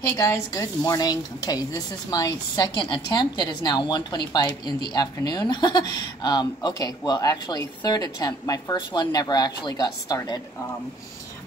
Hey guys, good morning. Okay, this is my second attempt. It is now 1.25 in the afternoon. um, okay, well actually third attempt. My first one never actually got started. Um,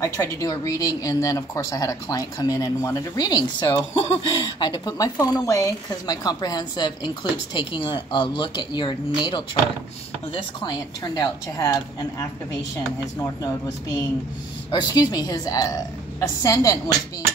I tried to do a reading and then of course I had a client come in and wanted a reading. So I had to put my phone away because my comprehensive includes taking a, a, look at your natal chart. This client turned out to have an activation. His north node was being, or excuse me, his uh, ascendant was being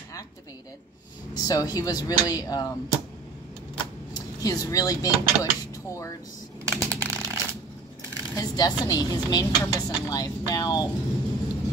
so he was really um, he really being pushed towards his destiny, his main purpose in life. Now,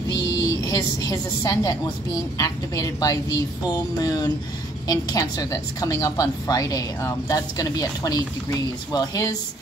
the his his ascendant was being activated by the full moon in Cancer that's coming up on Friday. Um, that's going to be at 20 degrees. Well, his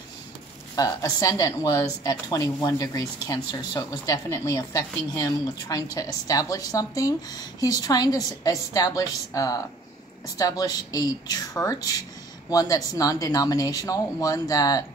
uh, ascendant was at 21 degrees Cancer, so it was definitely affecting him with trying to establish something. He's trying to establish. Uh, establish a church, one that's non-denominational, one that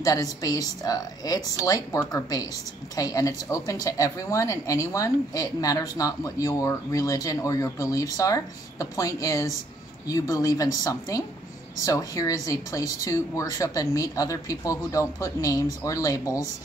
that is based, uh, it's light worker based, okay, and it's open to everyone and anyone. It matters not what your religion or your beliefs are. The point is you believe in something. So here is a place to worship and meet other people who don't put names or labels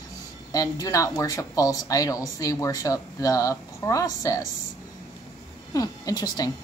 and do not worship false idols. They worship the process. Hmm, interesting.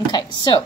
Okay, so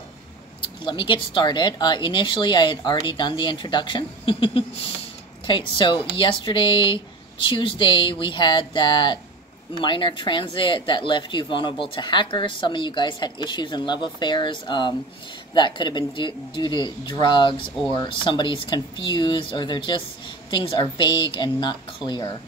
let me get started. Uh, initially, I had already done the introduction. okay, so yesterday, Tuesday, we had that minor transit that left you vulnerable to hackers. Some of you guys had issues in love affairs. Um, that could have been due, due to drugs or somebody's confused or they're just, things are vague and not clear.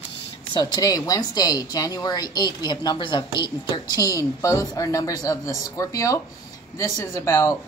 So today, Wednesday, January 8th, we have numbers of 8 and 13. Both are numbers of the Scorpio. This is about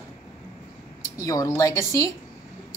your legacy,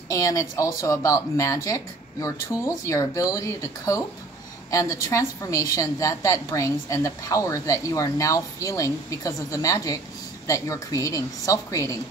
and it's also about magic, your tools, your ability to cope, and the transformation that that brings and the power that you are now feeling because of the magic that you're creating, self-creating.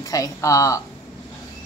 Okay, uh,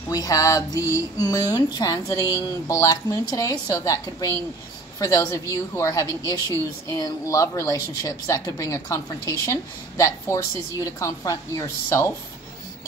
we have the moon transiting black moon today, so that could bring, for those of you who are having issues in love relationships, that could bring a confrontation that forces you to confront yourself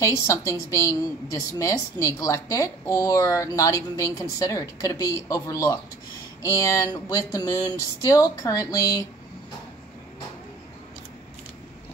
case something's being dismissed, neglected, or not even being considered. Could it be overlooked? And with the moon still currently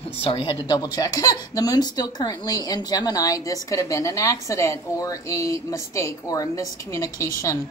sorry, I had to double check. the moon's still currently in Gemini. This could have been an accident or a mistake or a miscommunication.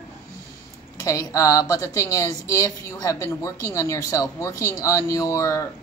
Okay, uh, but the thing is, if you have been working on yourself, working on your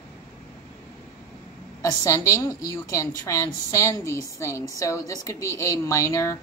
ascending, you can transcend these things. So this could be a minor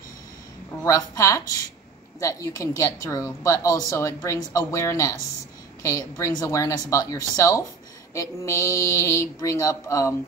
rough patch that you can get through, but also it brings awareness. Okay, it brings awareness about yourself. It may bring up um,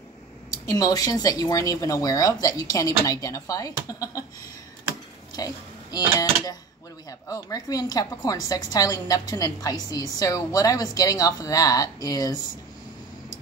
emotions that you weren't even aware of, that you can't even identify. okay, and what do we have? Oh, Mercury and Capricorn sextiling Neptune and Pisces. So what I was getting off of that is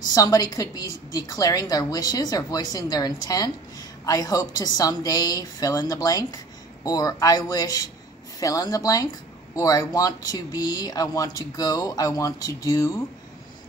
Somebody could be declaring their wishes or voicing their intent. I hope to someday fill in the blank, or I wish fill in the blank, or I want to be, I want to go, I want to do,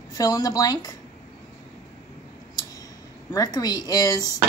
fill in the blank. Mercury is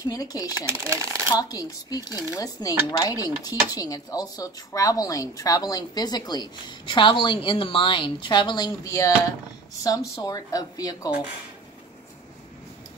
communication. It's talking, speaking, listening, writing, teaching. It's also traveling, traveling physically, traveling in the mind, traveling via some sort of vehicle.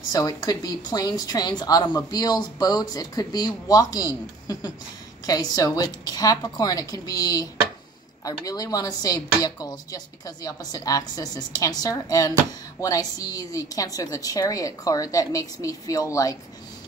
So it could be planes, trains, automobiles, boats. It could be walking. okay, so with Capricorn, it can be, I really want to say vehicles just because the opposite axis is Cancer. And when I see the Cancer, the Chariot card, that makes me feel like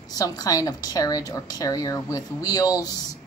some kind of carriage or carrier with wheels,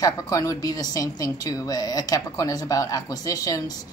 Capricorn would be the same thing too. A Capricorn is about acquisitions,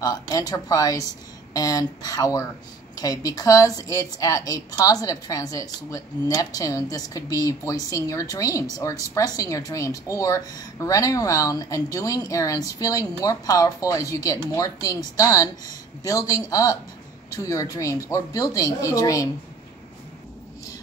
uh, enterprise, and power. Okay, because it's at a positive transit with Neptune, this could be voicing your dreams or expressing your dreams or running around and doing errands, feeling more powerful as you get more things done, building up to your dreams or building a dream.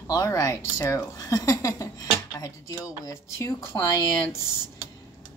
All right, so I had to deal with two clients,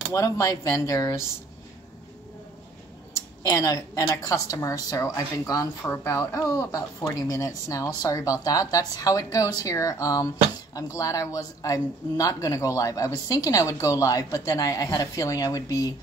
one of my vendors, and a and a customer. So I've been gone for about oh about 40 minutes now. Sorry about that. That's how it goes here. Um, I'm glad I was. I'm not gonna go live. I was thinking I would go live, but then I, I had a feeling I would be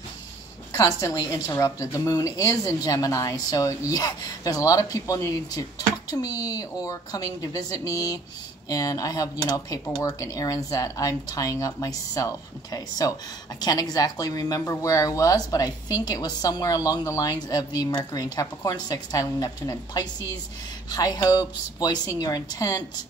constantly interrupted. The moon is in Gemini, so yeah, there's a lot of people needing to talk to me or coming to visit me and I have, you know, paperwork and errands that I'm tying up myself. Okay, so I can't exactly remember where I was, but I think it was somewhere along the lines of the Mercury and Capricorn, sextiling Neptune and Pisces, high hopes, voicing your intent.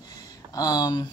Um,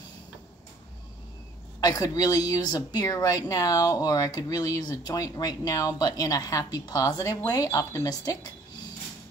I could really use a beer right now, or I could really use a joint right now, but in a happy, positive way, optimistic.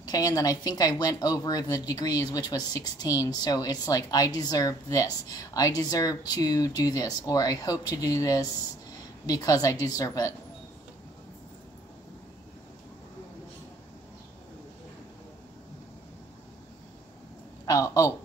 Okay, and then I think I went over the degrees, which was 16. So it's like, I deserve this. I deserve to do this. Or I hope to do this because I deserve it. Uh, oh,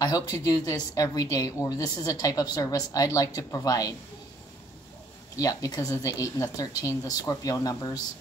I hope to do this every day. Or this is a type of service I'd like to provide. Yeah, because of the 8 and the 13, the Scorpio numbers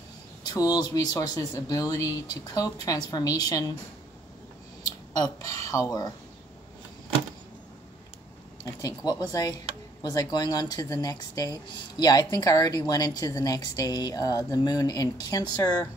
tools, resources, ability to cope, transformation of power. I think, what was I, was I going on to the next day? Yeah, I think I already went into the next day, uh, the moon in Cancer.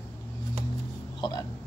Hold on.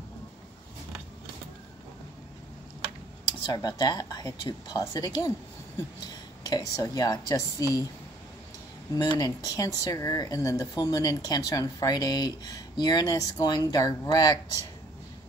Sorry about that. I had to pause it again. okay, so yeah, just the moon in Cancer, and then the full moon in Cancer on Friday. Uranus going direct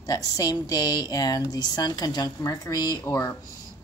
that same day, and the Sun conjunct Mercury, or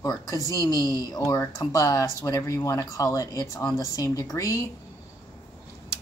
or cazimi, or combust, whatever you want to call it. It's on the same degree.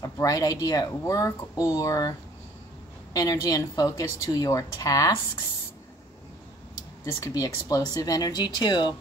A bright idea at work, or energy and focus to your tasks. This could be explosive energy too.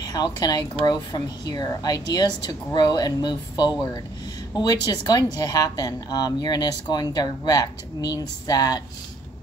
how can I grow from here? Ideas to grow and move forward, which is going to happen. Um, Uranus going direct means that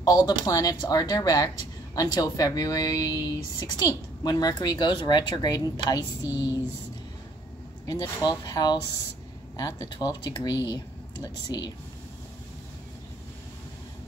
all the planets are direct until February 16th when Mercury goes retrograde in Pisces in the 12th house at the 12th degree. Let's see.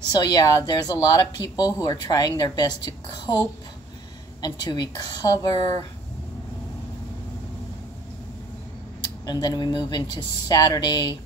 So yeah, there's a lot of people who are trying their best to cope and to recover and then we move into Saturday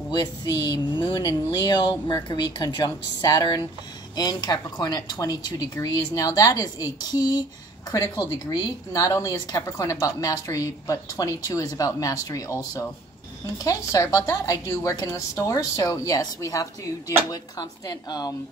with the moon in Leo, Mercury conjunct Saturn in Capricorn at 22 degrees. Now that is a key critical degree. Not only is Capricorn about mastery, but 22 is about mastery also. Okay, sorry about that. I do work in the store, so yes, we have to deal with constant, um,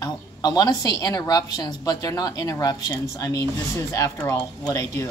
I, I want to say interruptions, but they're not interruptions. I mean, this is, after all, what I do.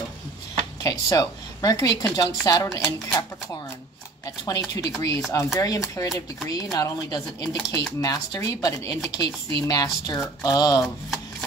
Okay, so Mercury conjunct Saturn and Capricorn at 22 degrees. Um, very imperative degree. Not only does it indicate mastery, but it indicates the master of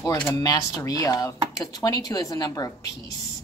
or the mastery of because 22 is a number of peace.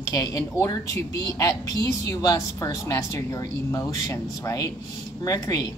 Okay, in order to be at peace, you must first master your emotions, right? Mercury,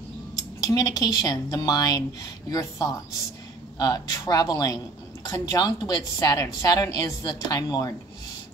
communication, the mind, your thoughts, uh, traveling, conjunct with Saturn. Saturn is the Time Lord.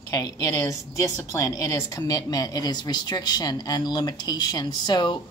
Okay, it is discipline, it is commitment, it is restriction and limitation. So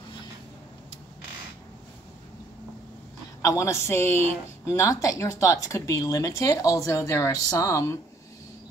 I want to say not that your thoughts could be limited, although there are some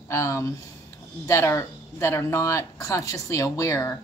um, that are that are not consciously aware.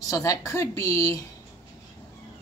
So that could be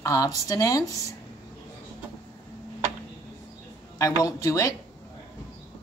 obstinance. I won't do it,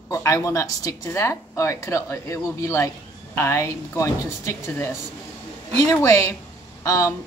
or I will not stick to that, or it could it will be like I'm going to stick to this. Either way, um,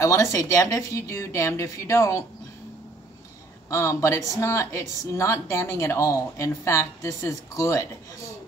I want to say damned if you do, damned if you don't. Um, but it's not it's not damning at all. In fact, this is good.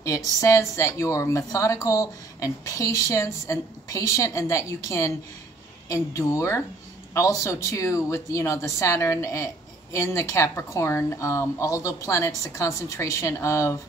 It says that you're methodical and patience and patient and that you can endure. Also, too, with you know the Saturn eh, in the Capricorn, um, all the planets, the concentration of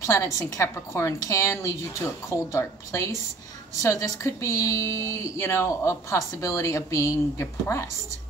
planets in Capricorn can lead you to a cold, dark place. So this could be, you know, a possibility of being depressed.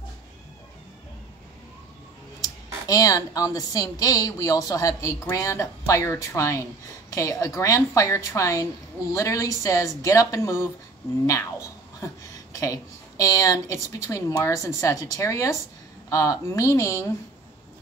And on the same day, we also have a grand fire trine. Okay, a grand fire trine literally says get up and move now. okay, and it's between Mars and Sagittarius, uh, meaning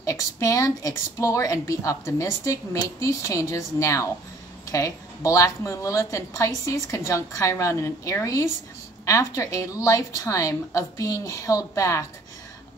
expand, explore, and be optimistic. Make these changes now. Okay, Black Moon Lilith in Pisces, conjunct Chiron in Aries. After a lifetime of being held back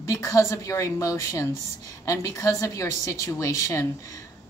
because of your emotions and because of your situation,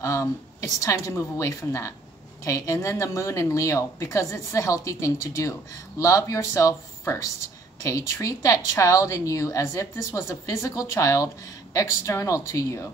um, it's time to move away from that. Okay, and then the moon in Leo, because it's the healthy thing to do. Love yourself first. Okay, treat that child in you as if this was a physical child external to you.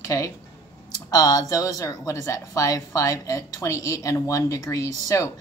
Okay, uh, those are, what is that, 5, 5, at 28 and 1 degrees. So,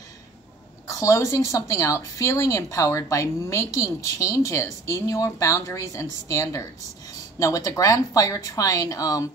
closing something out, feeling empowered by making changes in your boundaries and standards. Now, with the Grand Fire Trine, um,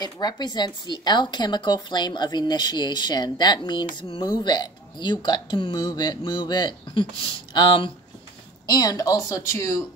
it represents the alchemical flame of initiation. That means move it. You've got to move it, move it. um, and also to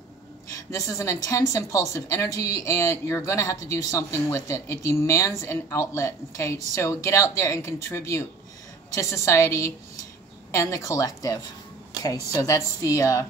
this is an intense impulsive energy and you're going to have to do something with it. It demands an outlet, okay? So get out there and contribute to society and the collective. Okay, so that's the uh,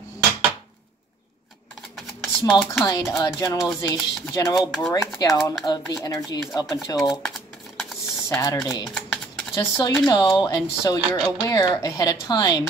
small kind uh, generalization, general breakdown of the energies up until Saturday. Just so you know, and so you're aware ahead of time,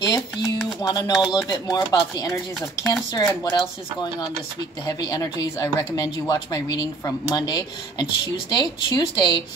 If you want to know a little bit more about the energies of Cancer and what else is going on this week, the heavy energies, I recommend you watch my reading from Monday and Tuesday. Tuesday,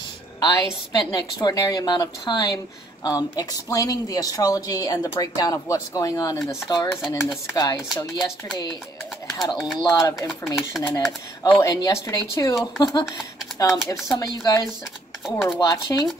I spent an extraordinary amount of time um, explaining the astrology and the breakdown of what's going on in the stars and in the sky. So yesterday uh, had a lot of information in it. Oh, and yesterday too, um, if some of you guys were watching,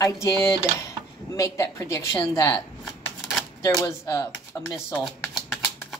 I did make that prediction that there was a, a missile.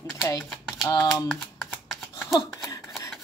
Okay. Um,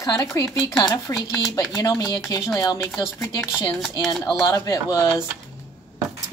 kind of creepy, kind of freaky, but you know me, occasionally I'll make those predictions, and a lot of it was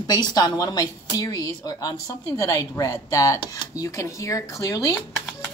based on one of my theories or on something that I'd read that you can hear clearly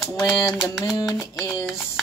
when the moon is,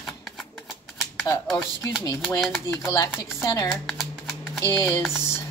uh, or excuse me, when the galactic center is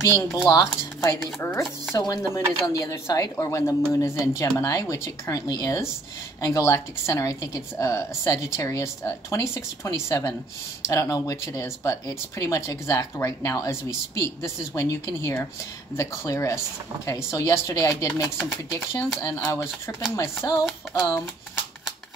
being blocked by the Earth. So when the moon is on the other side, or when the moon is in Gemini, which it currently is, and galactic center, I think it's uh, Sagittarius, uh, 26 or 27. I don't know which it is, but it's pretty much exact right now as we speak. This is when you can hear the clearest. Okay, so yesterday I did make some predictions, and I was tripping myself. Um,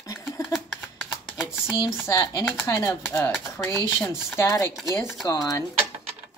it seems that any kind of uh, creation static is gone,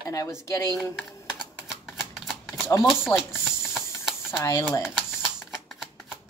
and I was getting it's almost like silence.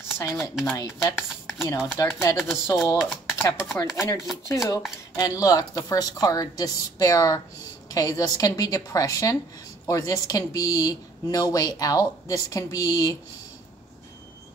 Silent night. That's, you know, dark night of the soul, Capricorn energy too. And look, the first card, despair. Okay, this can be depression or this can be no way out. This can be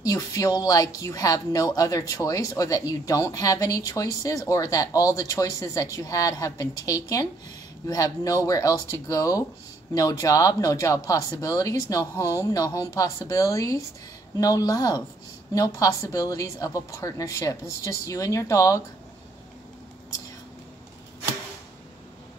you feel like you have no other choice or that you don't have any choices or that all the choices that you had have been taken. You have nowhere else to go. No job, no job possibilities, no home, no home possibilities, no love, no possibilities of a partnership. It's just you and your dog.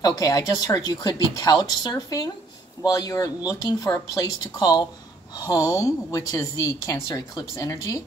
Okay, I just heard you could be couch surfing while you're looking for a place to call home, which is the Cancer eclipse energy.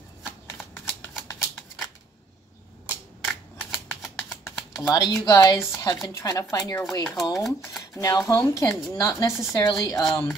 A lot of you guys have been trying to find your way home. Now, home can not necessarily, um,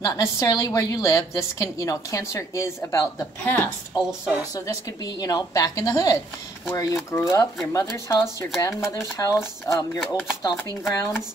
not necessarily where you live. This can, you know, Cancer is about the past also. So this could be, you know, back in the hood where you grew up, your mother's house, your grandmother's house, um, your old stomping grounds.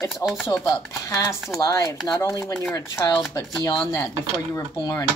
It's also about past lives, not only when you're a child, but beyond that, before you were born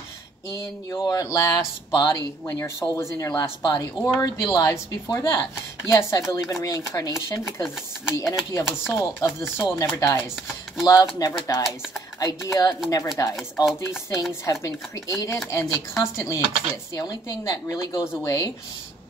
in your last body, when your soul was in your last body, or the lives before that. Yes, I believe in reincarnation because the energy of the soul of the soul never dies. Love never dies. Idea never dies. All these things have been created and they constantly exist. The only thing that really goes away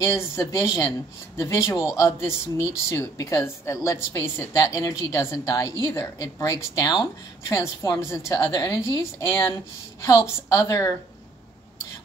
is the vision, the visual of this meat suit because uh, let's face it, that energy doesn't die either. It breaks down, transforms into other energies, and helps other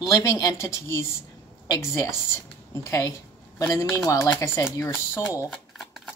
living entities exist, okay? But in the meanwhile, like I said, your soul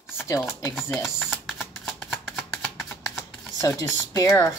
still exists. So despair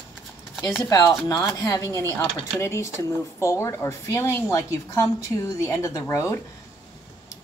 is about not having any opportunities to move forward or feeling like you've come to the end of the road.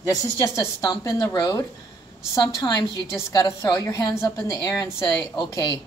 This is just a stump in the road. Sometimes you just got to throw your hands up in the air and say, okay,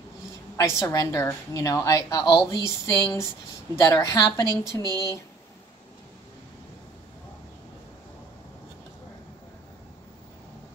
I surrender. You know, I all these things that are happening to me,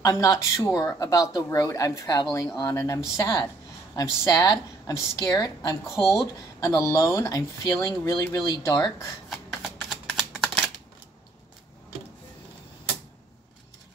I'm not sure about the road I'm traveling on and I'm sad. I'm sad, I'm scared, I'm cold and alone. I'm feeling really, really dark.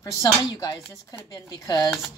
For some of you guys, this could have been because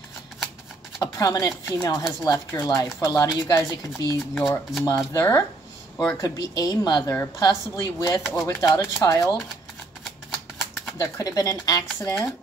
a prominent female has left your life. For a lot of you guys, it could be your mother, or it could be a mother, possibly with or without a child. There could have been an accident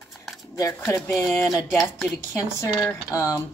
there could have been a death due to cancer. Um,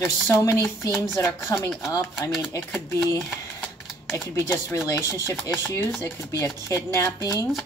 there's so many themes that are coming up. I mean, it could be, it could be just relationship issues. It could be a kidnapping.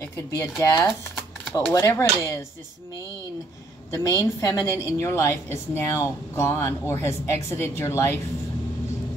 It could be a death. But whatever it is, this main, the main feminine in your life is now gone or has exited your life.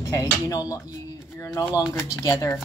Okay, you know, you, you're no longer together.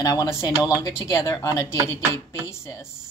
And I want to say no longer together on a day-to-day -day basis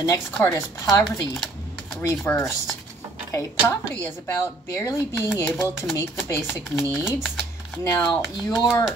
the next card is poverty reversed. Okay, poverty is about barely being able to meet the basic needs. Now, you're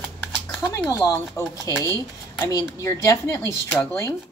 coming along okay. I mean, you're definitely struggling.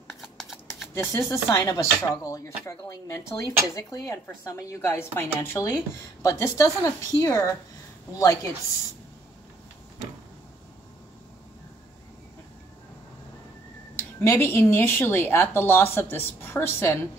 This is a sign of a struggle. You're struggling mentally, physically, and for some of you guys financially. But this doesn't appear like it's maybe initially at the loss of this person,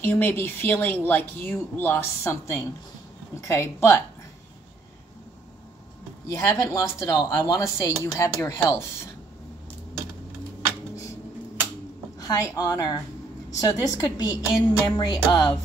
you may be feeling like you lost something. Okay, but you haven't lost it all. I want to say you have your health. High honor. So this could be in memory of,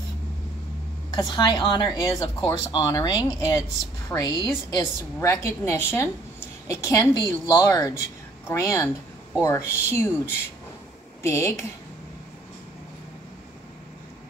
because high honor is, of course, honoring. It's praise. It's recognition. It can be large, grand, or huge, big,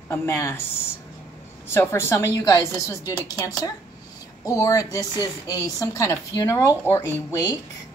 a mass. So for some of you guys, this was due to cancer, or this is a some kind of funeral or a wake,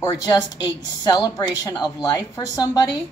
or just a celebration of life for somebody.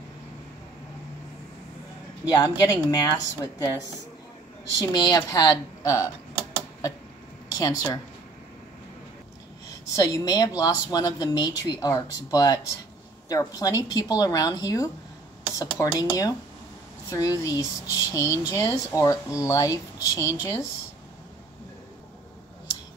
Yeah, I'm getting mass with this. She may have had uh, a cancer. So you may have lost one of the matriarchs, but there are plenty of people around you supporting you through these changes or life changes.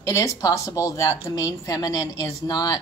It is possible that the main feminine is not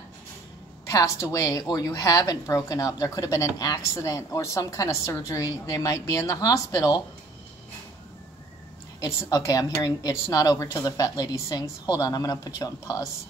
passed away or you haven't broken up. There could have been an accident or some kind of surgery. They might be in the hospital. It's okay, I'm hearing it's not over till the fat lady sings. Hold on, I'm going to put you on pause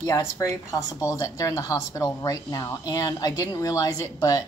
yeah, it's very possible that they're in the hospital right now. And I didn't realize it, but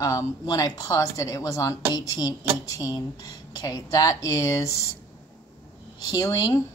um, when I paused it, it was on 1818. Okay, that is healing,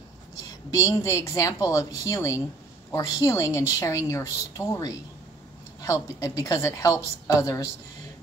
being the example of healing or healing and sharing your story help because it helps others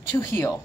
to heal.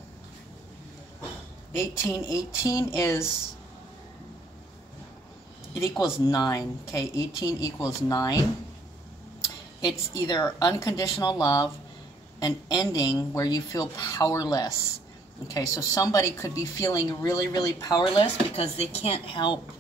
1818 is it equals 9 okay 18 equals 9 it's either unconditional love, an ending where you feel powerless. Okay, so somebody could be feeling really, really powerless because they can't help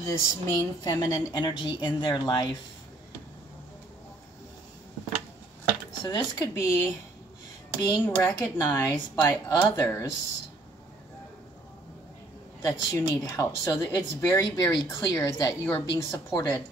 this main feminine energy in their life. So this could be being recognized by others that you need help. So it's very, very clear that you are being supported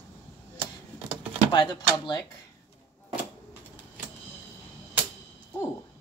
by the public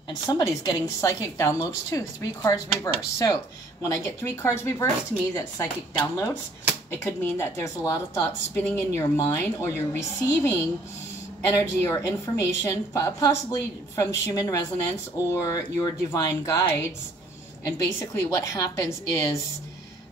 And somebody's getting psychic downloads too. Three cards reversed. So when I get three cards reversed, to me that's psychic downloads. It could mean that there's a lot of thoughts spinning in your mind or you're receiving energy or information, possibly from Schumann resonance or your divine guides. And basically what happens is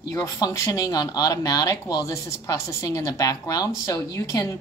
you're functioning on automatic while this is processing in the background. So you can,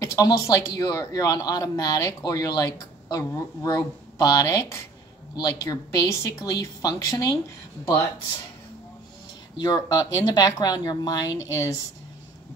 it's almost like you're you're on automatic or you're like a robotic, like you're basically functioning, but you're uh, in the background. Your mind is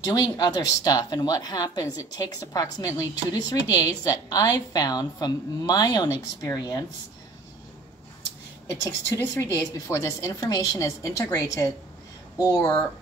doing other stuff. And what happens? It takes approximately two to three days that I've found from my own experience it takes two to three days before this information is integrated or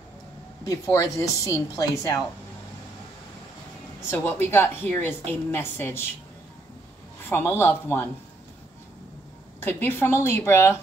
before this scene plays out. So what we got here is a message from a loved one. Could be from a Libra,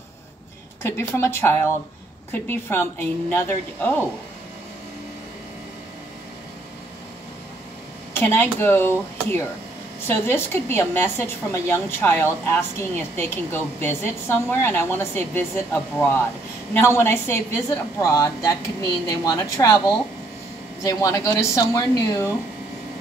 could be from a child, could be from another, oh. Can I go here? So this could be a message from a young child asking if they can go visit somewhere, and I want to say visit abroad. Now, when I say visit abroad, that could mean they want to travel, they want to go to somewhere new,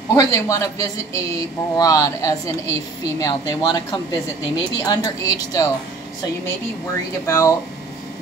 or they want to visit a abroad, as in a female. They want to come visit. They may be underage, though, so you may be worried about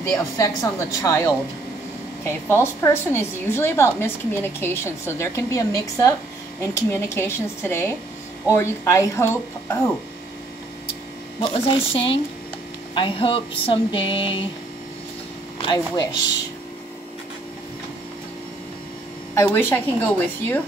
the effects on the child. Okay, false person is usually about miscommunication, so there can be a mix-up in communications today or you, I hope, oh, what was I saying? I hope someday, I wish. I wish I can go with you.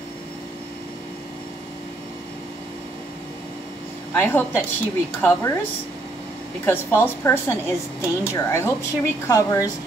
I hope that she recovers because false person is danger. I hope she recovers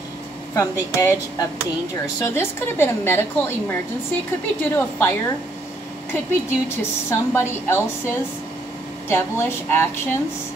from the edge of danger. So this could have been a medical emergency. It could be due to a fire could be due to somebody else's devilish actions.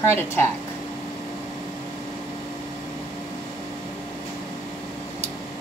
Heart attack.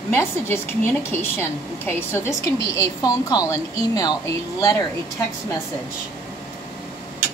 Messages, communication. Okay, so this can be a phone call, an email, a letter, a text message.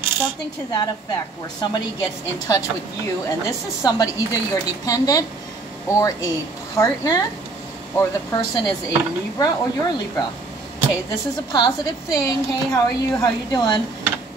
Something to that effect where somebody gets in touch with you, and this is somebody, either your dependent or a partner or the person is a Libra or you're a Libra. Okay, this is a positive thing. Hey, how are you? How are you doing?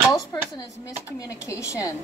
False person is miscommunication.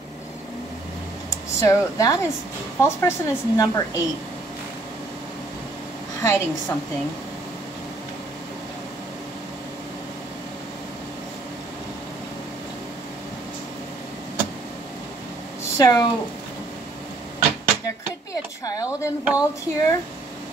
So that is, false person is number eight. Hiding something. So there could be a child involved here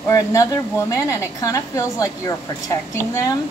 or another woman and it kind of feels like you're protecting them.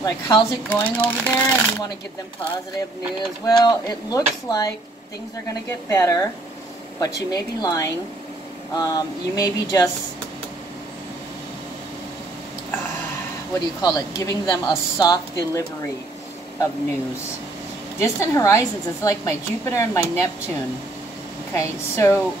Like, how's it going over there? And you want to give them positive news. Well, it looks like things are going to get better, but you may be lying. Um, you may be just, what do you call it, giving them a soft delivery of news. Distant horizons is like my Jupiter and my Neptune. Okay, so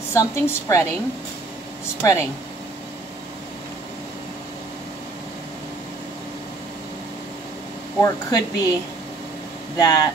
something spreading spreading. Or it could be that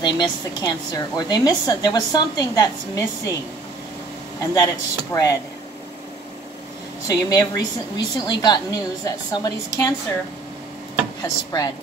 they missed the cancer or they missed there was something that's missing and that it spread. So you may have recent, recently got news that somebody's cancer has spread.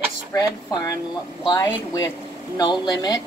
It spread far and wide with no limit.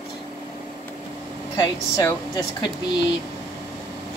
Okay, so this could be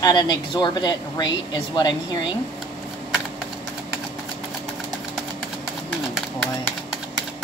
at an exorbitant rate is what I'm hearing. Oh boy.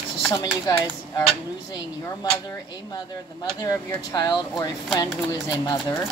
So some of you guys are losing your mother, a mother, the mother of your child, or a friend who is a mother.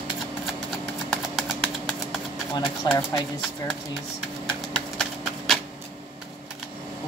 I want to clarify this spirit, please.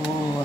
Ooh.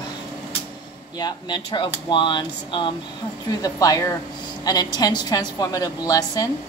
Yeah, Mentor of Wands. Um, through the fire, an intense transformative lesson.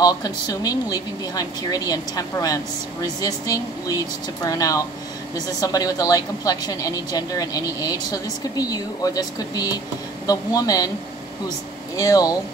All consuming, leaving behind purity and temperance. Resisting leads to burnout. This is somebody with a light complexion, any gender and any age. So this could be you, or this could be the woman who's ill,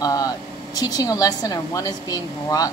uh, teaching a lesson, or one is being brought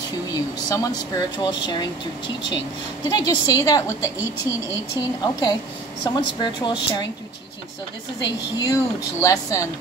to you. Someone spiritual sharing through teaching. Did I just say that with the 1818? Okay. Someone spiritual sharing through teaching. So this is a huge lesson.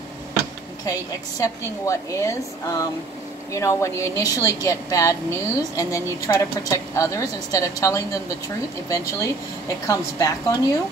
Okay. Accepting what is. Um, you know, when you initially get bad news and then you try to protect others instead of telling them the truth, eventually it comes back on you.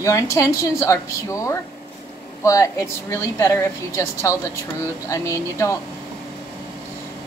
Your intentions are pure, but it's really better if you just tell the truth. I mean, you don't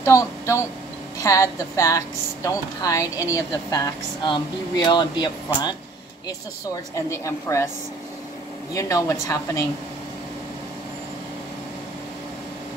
don't don't pad the facts. Don't hide any of the facts. Um, be real and be upfront. Ace the Swords and the Empress. You know what's happening.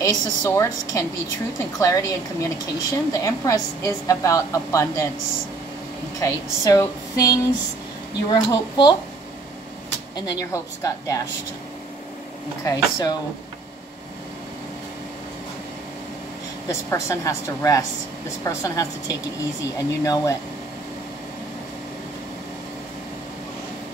Ace of Swords can be truth and clarity and communication. The Empress is about abundance. Okay, so things you were hopeful and then your hopes got dashed. Okay, so this person has to rest. This person has to take it easy, and you know it.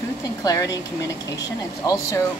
Truth and clarity and communication. It's also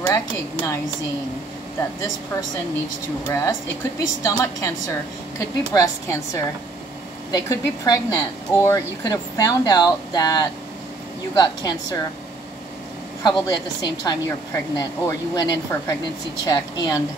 recognizing that this person needs to rest. It could be stomach cancer, could be breast cancer. They could be pregnant, or you could have found out that you got cancer probably at the same time you're pregnant or you went in for a pregnancy check and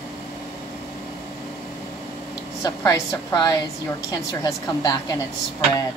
surprise, surprise, your cancer has come back and it's spread.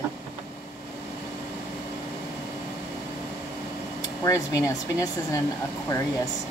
Where is Venus? Venus is in Aquarius.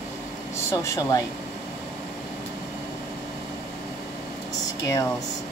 Socialite. Scales.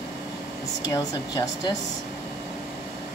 The scales of justice.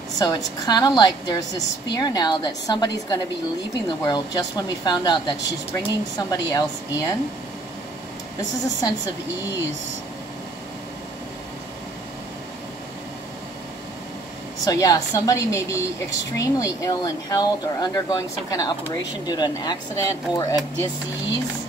So it's kind of like there's this fear now that somebody's going to be leaving the world just when we found out that she's bringing somebody else in. This is a sense of ease. So yeah, somebody may be extremely ill in health or undergoing some kind of operation due to an accident or a disease.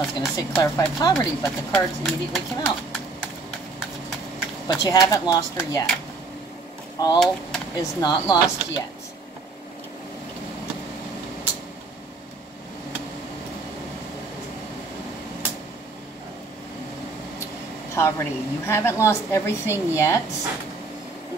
I was going to say clarified poverty, but the cards immediately came out. But you haven't lost her yet. All is not lost yet. Poverty. You haven't lost everything yet.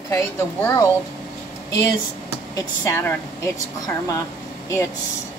Okay, the world is, it's Saturn, it's karma, it's,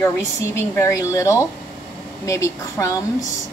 you're receiving very little, maybe crumbs,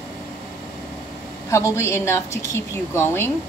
probably enough to keep you going.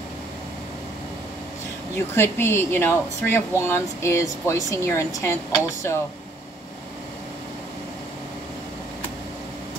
You could be, you know, Three of Wands is voicing your intent also.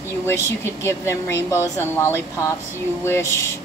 You wish you could give them rainbows and lollipops. You wish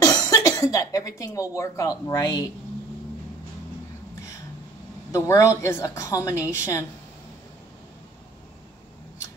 that everything will work out right. The world is a culmination.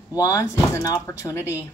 Wands is an opportunity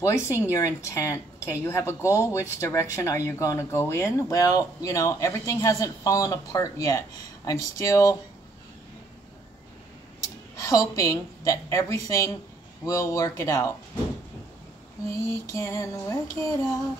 voicing your intent. Okay, you have a goal. Which direction are you going to go in? Well, you know, everything hasn't fallen apart yet. I'm still hoping that everything will work it out. We can work it out.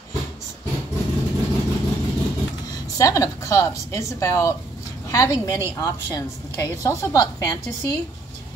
Seven of Cups is about having many options. Okay, it's also about fantasy,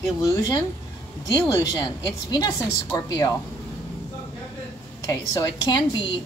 illusion, delusion. It's Venus in Scorpio. Okay, so it can be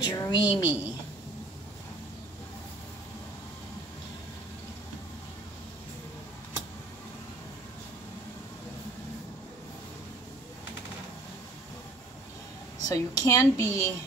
dreamy. So you can be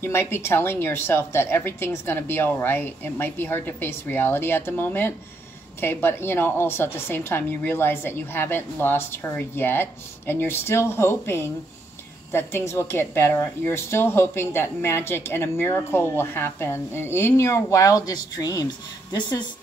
you might be telling yourself that everything's going to be all right. It might be hard to face reality at the moment. Okay, but you know, also at the same time, you realize that you haven't lost her yet, and you're still hoping that things will get better. You're still hoping that magic and a miracle will happen. And in your wildest dreams, this is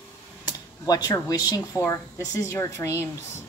what you're wishing for. This is your dreams.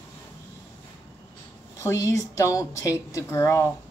Please don't take the girl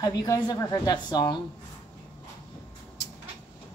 Have you guys ever heard that song?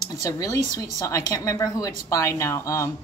It's a really sweet song. I can't remember who it's by now. Um,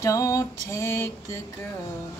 don't take the girl.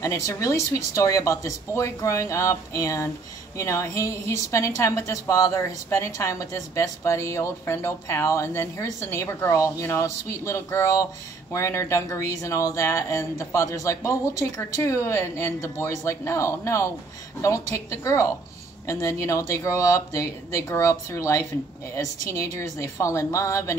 And it's a really sweet story about this boy growing up and, you know, he, he's spending time with his father, he's spending time with his best buddy, old friend, old pal. And then here's the neighbor girl, you know, sweet little girl wearing her dungarees and all that. And the father's like, well, we'll take her too. And, and the boy's like, no, no, don't take the girl and then you know they grow up they they grow up through life and as teenagers they fall in love and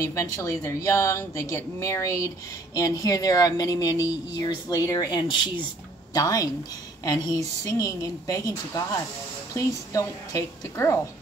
eventually they're young they get married. And here they are many many years later and she's dying and he's singing and begging to god please don't take the girl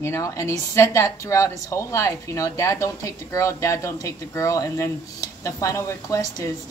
you know? And he said that throughout his whole life you know dad don't take the girl dad don't take the girl. And then the final request is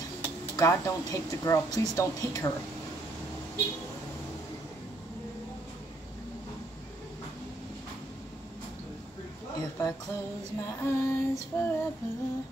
god don't take the girl. Please don't take her If I close my eyes forever,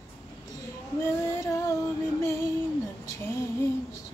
will it all remain unchanged?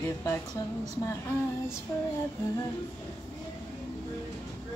If I close my eyes forever,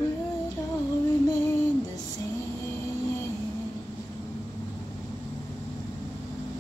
will it all remain the same?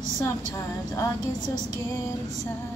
Sometimes I get so scared inside.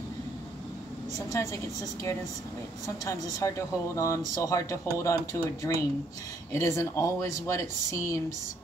Sometimes I get so scared and sometimes it's hard to hold on, so hard to hold on to a dream. It isn't always what it seems.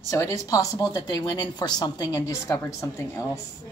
So it is possible that they went in for something and discovered something else.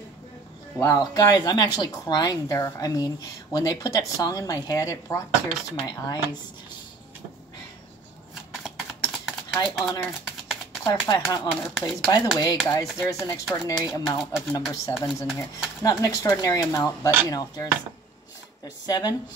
Wow, guys, I'm actually crying there. I mean, when they put that song in my head, it brought tears to my eyes. High honor clarify high honor, please. By the way, guys, there's an extraordinary amount of number sevens in here. Not an extraordinary amount, but, you know, there's there's seven,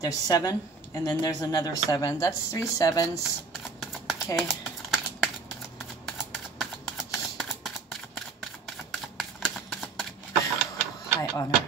there's seven, and then there's another seven. That's three sevens. Okay. High honor.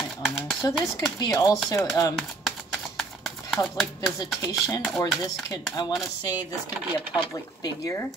High honor. So this could be also... Um, public visitation, or this could, I want to say this could be a public figure.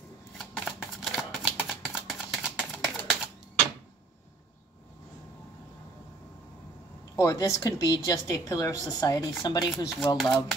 Or this could be just a pillar of society, somebody who's well loved.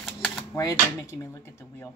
Why are they making me look at the wheel?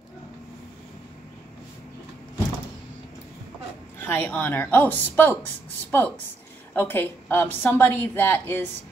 High honor. Oh, spokes, spokes. Okay, um, somebody that is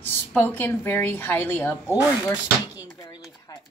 spoken very highly of, or you're speaking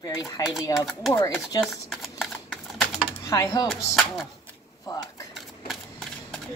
very highly of, or it's just high hopes. Oh, fuck.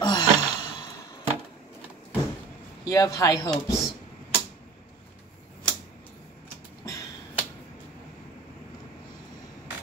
Oh. You have high hopes.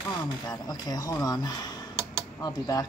Oh my god. Okay, hold on. I'll be back.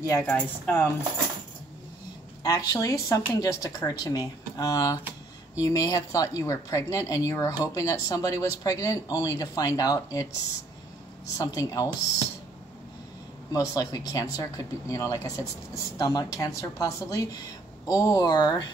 Yeah, guys. Um, actually, something just occurred to me. Uh, you may have thought you were pregnant and you were hoping that somebody was pregnant only to find out it's something else. Most likely cancer. Could be, you know, like I said, stomach cancer possibly. Or...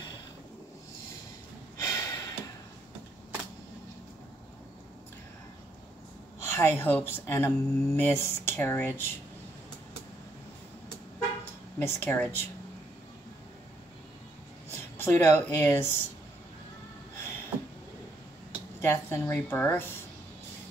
high hopes and a miscarriage. Miscarriage. Pluto is death and rebirth,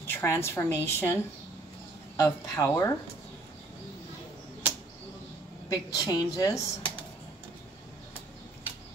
transformation of power, big changes,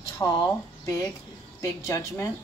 tall, big, big judgment,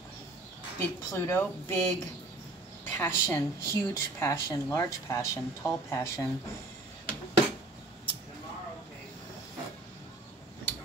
big Pluto, big passion, huge passion, large passion, tall passion.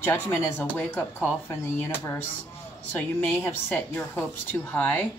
Judgment is a wake-up call from the universe. So you may have set your hopes too high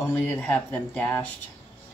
only to have them dashed.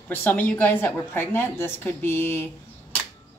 For some of you guys that were pregnant, this could be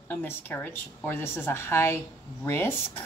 a miscarriage or this is a high risk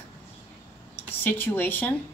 situation.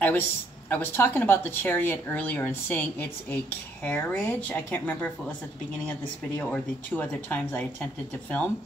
I was I was talking about the chariot earlier and saying it's a carriage. I can't remember if it was at the beginning of this video or the two other times I attempted to film.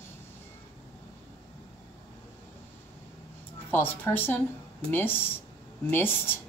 False person, miss, missed,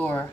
or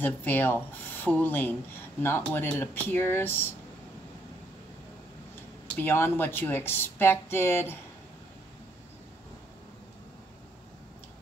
the veil, fooling, not what it appears, beyond what you expected.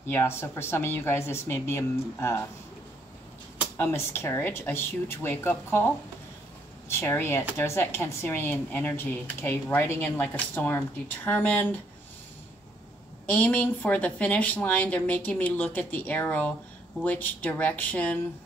Yeah, so for some of you guys, this may be a, uh, a miscarriage, a huge wake-up call. Chariot, there's that Cancerian energy, okay? Riding in like a storm, determined, aiming for the finish line. They're making me look at the arrow, which direction.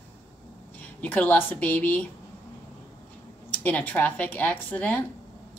You could have lost a baby in a traffic accident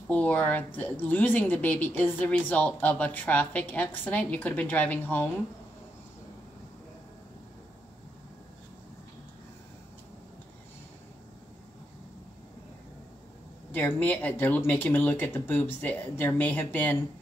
or the, losing the baby is the result of a traffic accident. You could have been driving home. There may, uh, they're making me look at the boobs. There may have been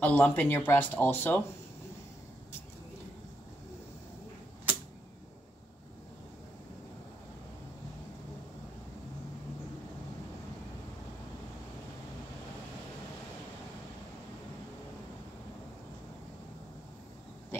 a lump in your breast also.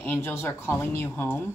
Angels are calling you home.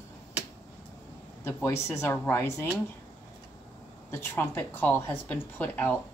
The voices are rising. The trumpet call has been put out.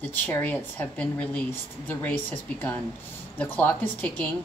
The chariots have been released. The race has begun. The clock is ticking.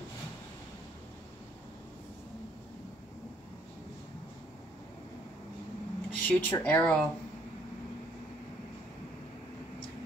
Shoot your arrow.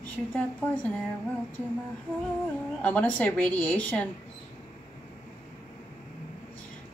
Shoot that poison arrow to my heart. I want to say radiation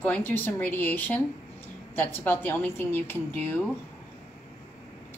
going through some radiation. That's about the only thing you can do.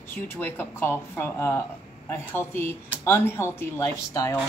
Huge wake up call from uh, a healthy, unhealthy lifestyle.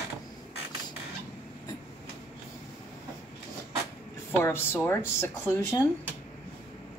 Four of Swords, seclusion,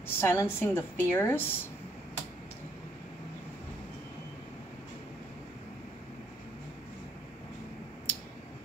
silencing the fears.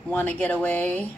Want to get away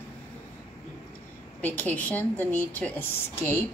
vacation, the need to escape,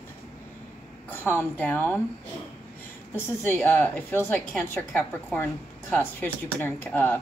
calm down. This is a, uh, it feels like Cancer Capricorn cusp. Here's Jupiter and uh,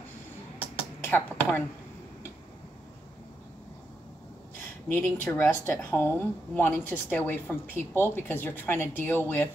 Capricorn. Needing to rest at home, wanting to stay away from people because you're trying to deal with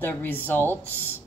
the results.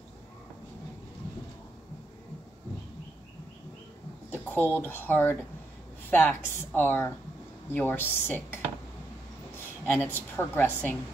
The cold, hard facts are you're sick and it's progressing.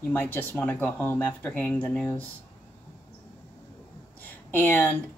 You might just want to go home after hearing the news. And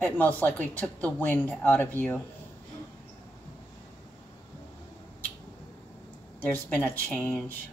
it most likely took the wind out of you. There's been a change.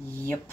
Yep.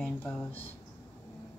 Rainbows.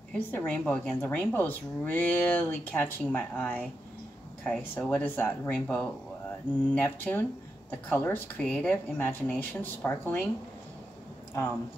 Here's the rainbow again. The rainbow is really catching my eye. Okay, so what is that? Rainbow uh, Neptune. The colors, creative, imagination, sparkling. Um,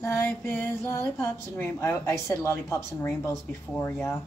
Life is lollipops and rainbows. I, I said lollipops and rainbows before, yeah.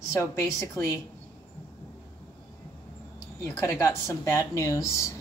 So basically, you could have got some bad news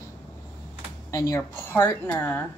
and your partner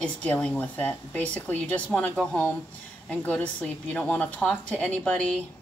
is dealing with it. Basically, you just want to go home and go to sleep. You don't want to talk to anybody.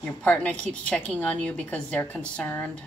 Your partner keeps checking on you because they're concerned.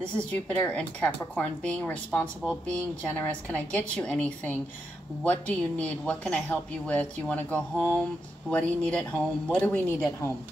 This is Jupiter and Capricorn, being responsible, being generous. Can I get you anything? What do you need? What can I help you with? You want to go home? What do you need at home? What do we need at home?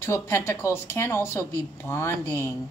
Two of Pentacles can also be bonding.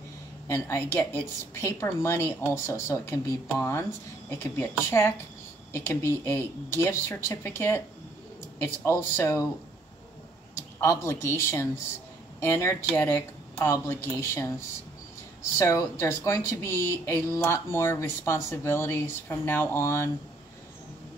And I get it's paper money also so it can be bonds it could be a check it can be a gift certificate. It's also obligations energetic obligations. So there's going to be a lot more responsibilities from now on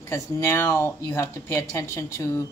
because now you have to pay attention to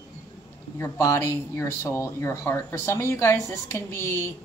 your body your soul your heart for some of you guys this can be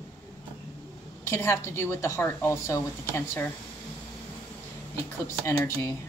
could have to do with the heart also with the Cancer eclipse energy.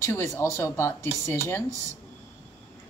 Two is also about decisions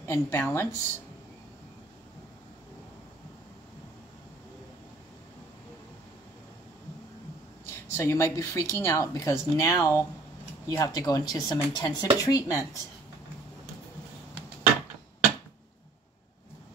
and balance. So you might be freaking out because now you have to go into some intensive treatment.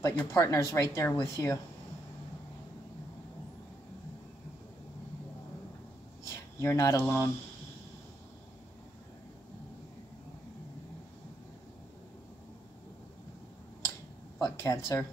but your partner's right there with you. You're not alone. What cancer?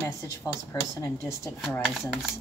Message false person and distant horizons.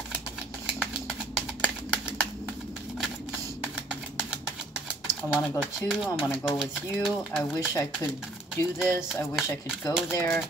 I want to go too. I want to go with you. I wish I could do this. I wish I could go there.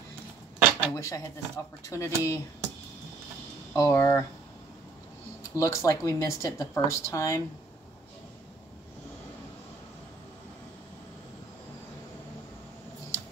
I wish I had this opportunity. Or looks like we missed it the first time.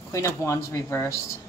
Queen of Wands reversed.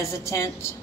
Hesitant.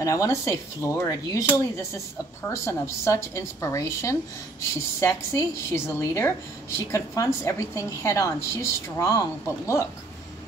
and I want to say florid. Usually this is a person of such inspiration. She's sexy. She's a leader. She confronts everything head on. She's strong, but look,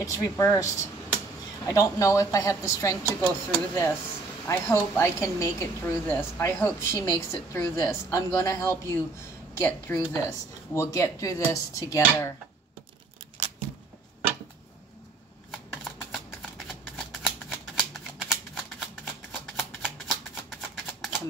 it's reversed. I don't know if I have the strength to go through this. I hope I can make it through this. I hope she makes it through this. I'm going to help you get through this. We'll get through this together.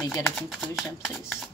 Get a conclusion, please?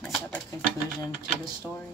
Can I have a conclusion to the story?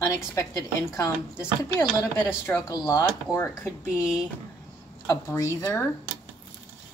Unexpected income. This could be a little bit of stroke of luck, or it could be a breather,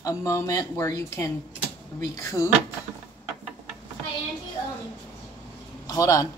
a moment where you can recoup. Hi, Auntie. Um, Hold on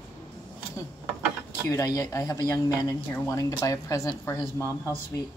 cute. I, I have a young man in here wanting to buy a present for his mom. How sweet.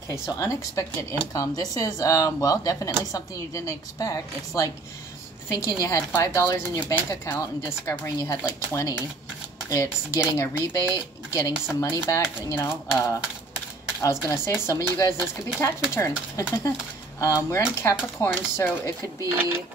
Okay, so unexpected income. This is, um, well, definitely something you didn't expect. It's like thinking you had $5 in your bank account and discovering you had like 20 It's getting a rebate, getting some money back, you know. Uh, I was going to say, some of you guys, this could be tax return. um, we're in Capricorn, so it could be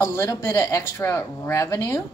a little bit of extra revenue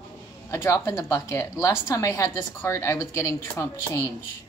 a drop in the bucket. Last time I had this card, I was getting Trump change.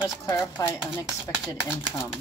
Let's clarify unexpected income.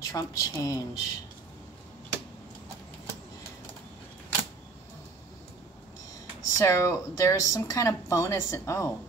Trump change. So there's some kind of bonus. In, oh,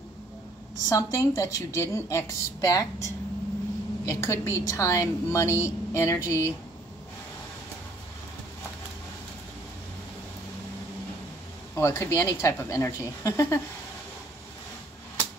something that you didn't expect. It could be time, money, energy. Well, it could be any type of energy.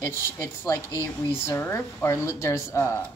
it's it's like a reserve, or there's uh,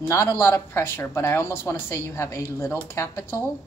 not a lot of pressure, but I almost want to say you have a little capital.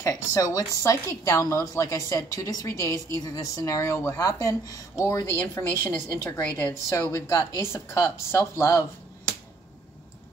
Okay, so with psychic downloads, like I said, two to three days, either the scenario will happen or the information is integrated. So we've got Ace of Cups, self-love,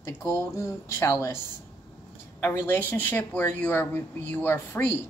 the Golden Chalice, a relationship where you are you are free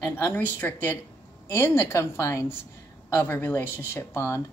and unrestricted in the confines of a relationship bond.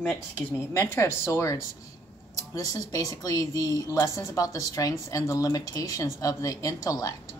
Excuse me, Mentor of Swords. This is basically the lessons about the strengths and the limitations of the intellect.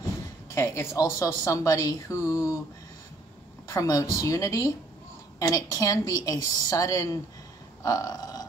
Okay, it's also somebody who promotes unity, and it can be a sudden uh,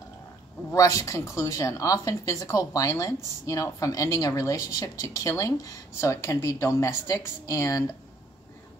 rush conclusion, often physical violence, you know, from ending a relationship to killing. So it can be domestics and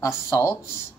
assaults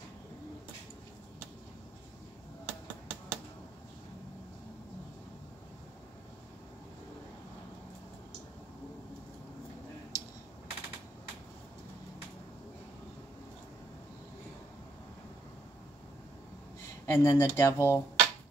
and then the devil,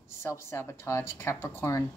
self-sabotage, Capricorn,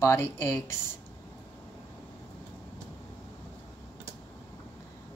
body aches.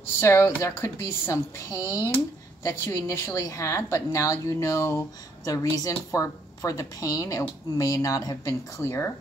So there could be some pain that you initially had, but now you know the reason for, for the pain. It may not have been clear,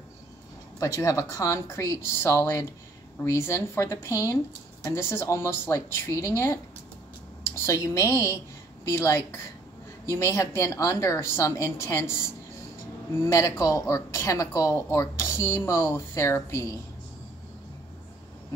but you have a concrete, solid reason for the pain. And this is almost like treating it. So you may be like, you may have been under some intense medical or chemical or chemotherapy.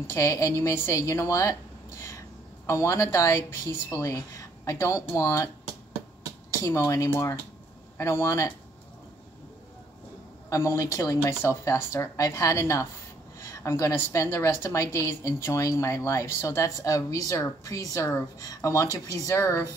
Okay, and you may say, you know what? I want to die peacefully. I don't want chemo anymore. I don't want it. I'm only killing myself faster. I've had enough. I'm going to spend the rest of my days enjoying my life. So that's a reserve, preserve. I want to preserve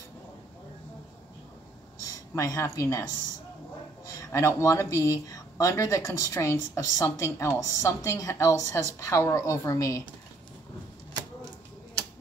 my happiness. I don't want to be under the constraints of something else. Something else has power over me.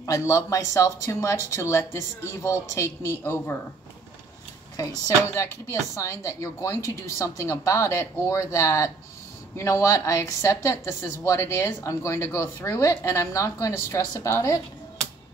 I love myself too much to let this evil take me over. Okay, so that could be a sign that you're going to do something about it or that, you know what, I accept it. This is what it is. I'm going to go through it and I'm not going to stress about it.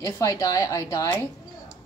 If I die, I die.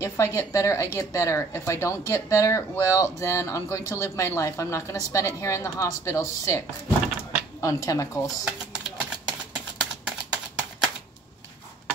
If I get better, I get better. If I don't get better, well, then I'm going to live my life. I'm not going to spend it here in the hospital sick on chemicals.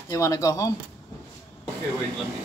They want to go home. Okay, wait, let me.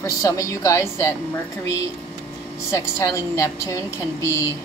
For some of you guys, that Mercury sextiling Neptune can be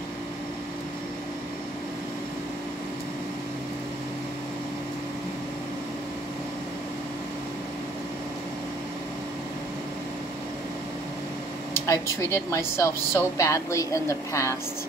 I've treated myself so badly in the past.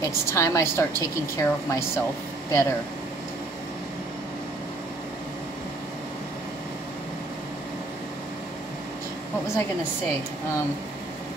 It's time I start taking care of myself better. What was I going to say? Um,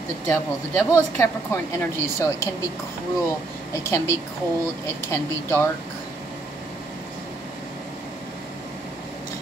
the devil. The devil is Capricorn energy, so it can be cruel, it can be cold, it can be dark.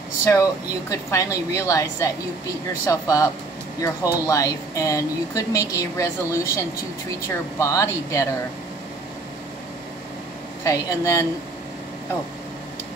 So you could finally realize that you beat yourself up your whole life and you could make a resolution to treat your body better. Okay, and then, oh,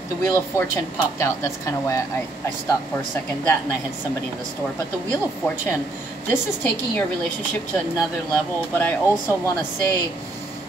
the Wheel of Fortune popped out. That's kind of why I, I stopped for a second. That and I had somebody in the store. But the Wheel of Fortune, this is taking your relationship to another level. But I also want to say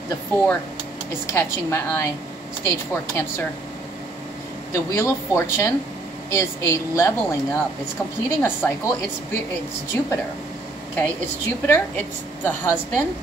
the four is catching my eye. Stage four Cancer. The Wheel of Fortune is a leveling up. It's completing a cycle. It's it's Jupiter. Okay, it's Jupiter. It's the husband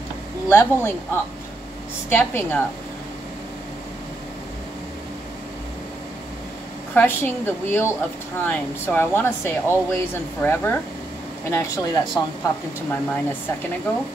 leveling up, stepping up. crushing the wheel of time. So I want to say always and forever. And actually that song popped into my mind a second ago.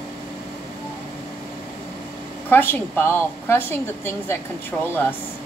Crushing ball, crushing the things that control us.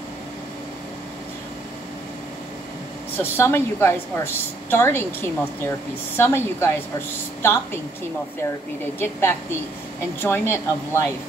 So some of you guys are starting chemotherapy. Some of you guys are stopping chemotherapy to get back the enjoyment of life.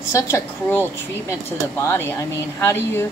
Such a cruel treatment to the body. I mean, how do you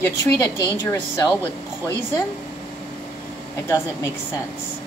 you treat a dangerous cell with poison? It doesn't make sense.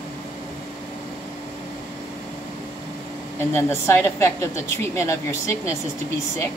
And then the side effect of the treatment of your sickness is to be sick?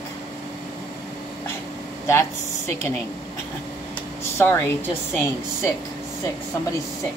That's sickening. Sorry, just saying. Sick. Sick. Somebody's sick.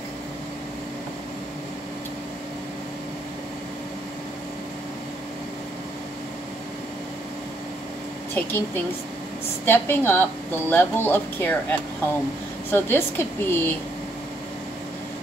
Taking things stepping up the level of care at home. So this could be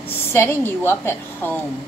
setting you up at home,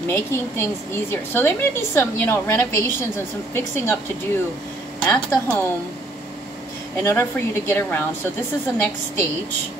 making things easier. So there may be some, you know, renovations and some fixing up to do at the home in order for you to get around. So this is the next stage.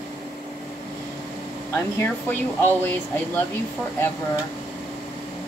I'm here for you always. I love you forever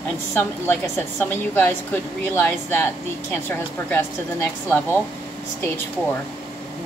and some, like I said, some of you guys could realize that the cancer has progressed to the next level, stage four,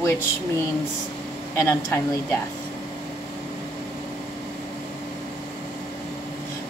which means an untimely death.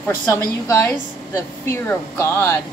For some of you guys, the fear of God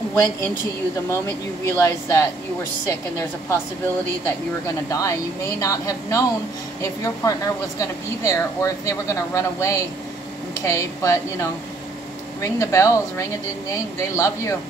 went into you the moment you realized that you were sick and there's a possibility that you were going to die. You may not have known if your partner was going to be there or if they were going to run away. Okay, but you know, ring the bells, ring a ding ding. They love you.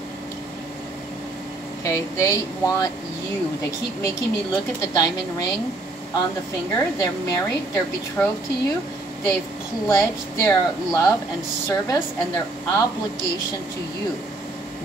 Okay, they want you. They keep making me look at the diamond ring on the finger. They're married, they're betrothed to you. They've pledged their love and service and their obligation to you.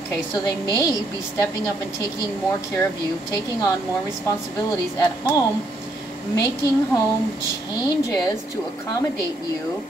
Okay, so they may be stepping up and taking more care of you, taking on more responsibilities at home making home changes to accommodate you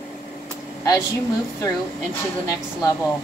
as you move through into the next level.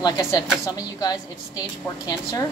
Like I said, for some of you guys, it's stage four cancer.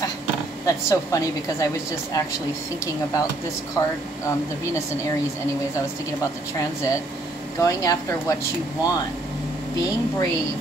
Ah, that's so funny because I was just actually thinking about this card, um, the Venus and Aries anyways. I was thinking about the transit. Going after what you want. Being brave.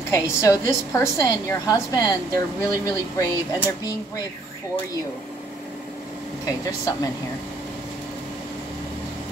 Okay, so this person, your husband, they're really, really brave and they're being brave for you. Okay, there's something in here.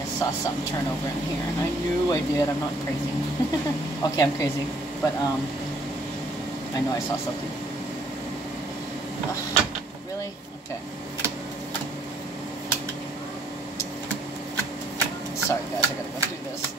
I saw something turn over in here. I knew I did. I'm not crazy. okay, I'm crazy. But, um, I know I saw something. Ugh, really? Okay. Sorry, guys. I gotta go through this.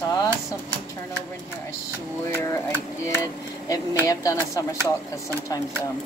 Saw something turn over in here. I swear I did. It may have done a somersault because sometimes um,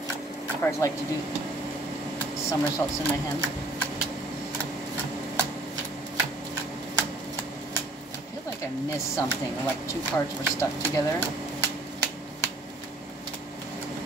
cards like to do somersaults in my hand. I feel like I missed something, like two cards were stuck together.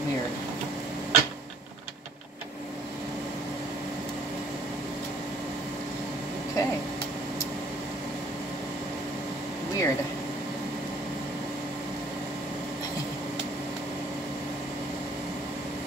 Weird. Okay. Weird.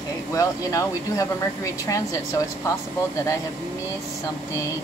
Okay, well, you know, we do have a Mercury transit, so it's possible that I have missed something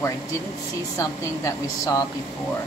or I didn't see something that we saw before.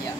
Yeah.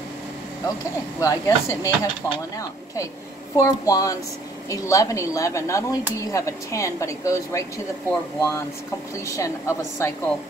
Okay, well, I guess it may have fallen out. Okay, Four of Wands, 11, 11. Not only do you have a 10, but it goes right to the Four of Wands, completion of a cycle.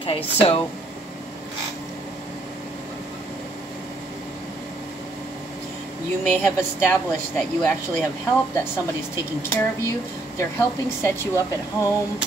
Okay, so you may have established that you actually have help, that somebody's taking care of you. They're helping set you up at home.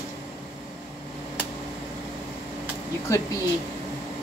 You could be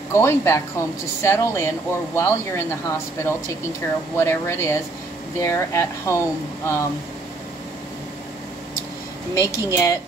going back home to settle in, or while you're in the hospital taking care of whatever it is, they're at home um, making it,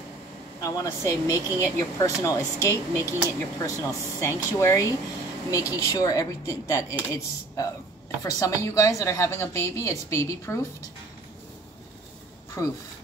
I want to say, making it your personal escape, making it your personal sanctuary, making sure everything that it's. Uh, for some of you guys that are having a baby, it's baby proofed. Proof.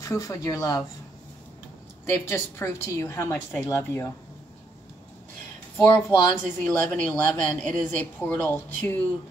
Proof of your love. They've just proved to you how much they love you. Four of Wands is 1111. It is a portal to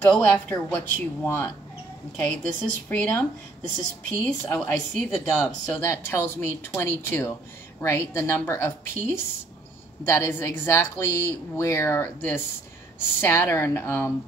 go after what you want. Okay, this is freedom. This is peace. I, I see the dove, so that tells me 22, right? The number of peace. That is exactly where this Saturn, um,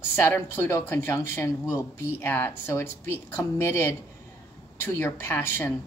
Saturn Pluto conjunction will be at. So it's be committed to your passion.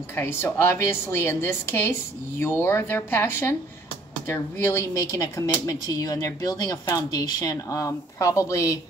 Okay, so obviously in this case, you're their passion. They're really making a commitment to you and they're building a foundation. Um, probably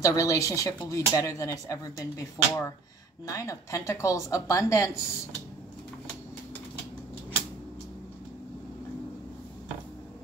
the relationship will be better than it's ever been before. Nine of Pentacles, abundance.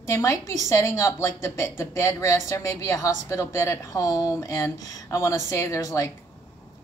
They might be setting up like the bed, the bed rest or maybe a hospital bed at home and I want to say there's like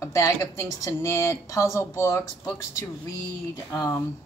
a bag of things to knit, puzzle books, books to read. Um,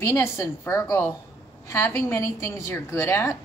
Venus and Virgo, having many things you're good at,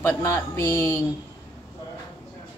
but not being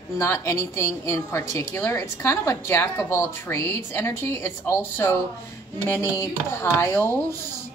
not anything in particular. It's kind of a jack of all trades energy. It's also many piles.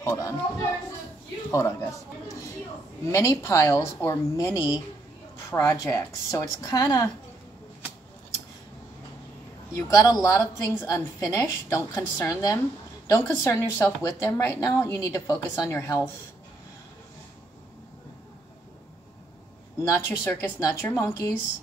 Hold on. Hold on, guys. Many piles or many projects. So it's kind of you've got a lot of things unfinished. Don't concern them. Don't concern yourself with them right now. You need to focus on your health not your circus, not your monkeys.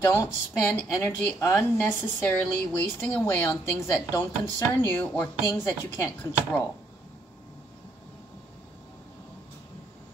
Don't spend energy unnecessarily wasting away on things that don't concern you or things that you can't control.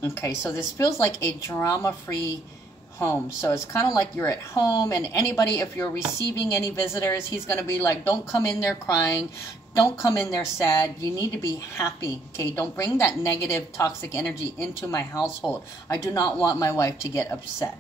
Okay, so this feels like a drama-free home. So it's kind of like you're at home and anybody, if you're receiving any visitors, he's going to be like, don't come in there crying. Don't come in there sad. You need to be happy. Okay. Don't bring that negative, toxic energy into my household. I do not want my wife to get upset.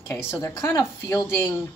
Okay. So they're kind of fielding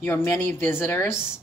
your many visitors.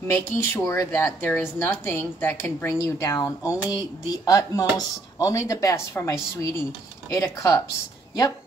making sure that there is nothing that can bring you down. Only the utmost, only the best for my sweetie. Eight of Cups. Yep.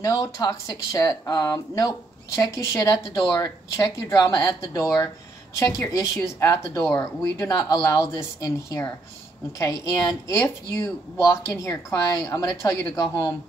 No toxic shit. Um, nope. Check your shit at the door. Check your drama at the door. Check your issues at the door. We do not allow this in here. Okay. And if you walk in here crying, I'm going to tell you to go home.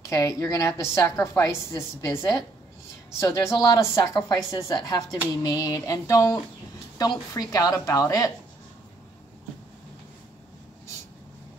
Okay. You're going to have to sacrifice this visit so there's a lot of sacrifices that have to be made and don't don't freak out about it.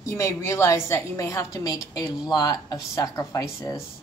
You may realize that you may have to make a lot of sacrifices.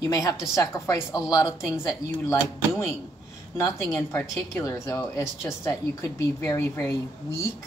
You may have to sacrifice a lot of things that you like doing. Nothing in particular, though. It's just that you could be very, very weak.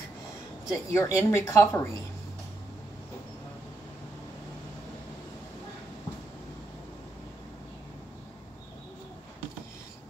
That You're in recovery.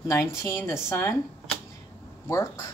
19, the Sun, work,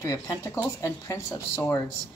Three of Pentacles, and Prince of Swords.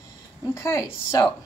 Okay, so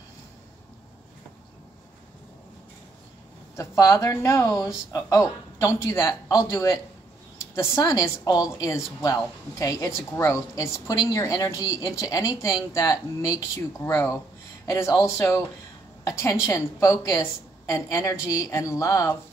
the Father knows. Oh, oh, don't do that. I'll do it. The Sun is all is well. Okay, it's growth. It's putting your energy into anything that makes you grow. It is also attention, focus, and energy and love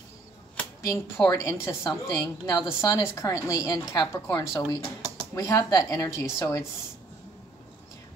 being poured into something. Now the sun is currently in Capricorn, so we we have that energy. So it's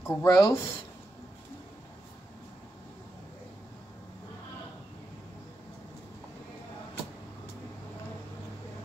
growth.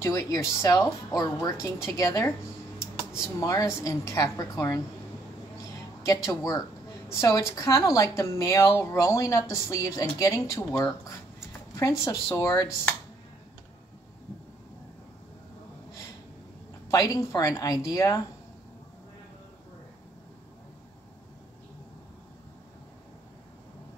Do it yourself or working together. It's Mars in Capricorn. Get to work. So it's kind of like the male rolling up the sleeves and getting to work. Prince of Swords. fighting for an idea.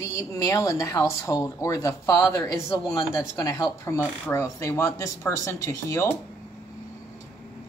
The male in the household or the father is the one that's going to help promote growth. They want this person to heal.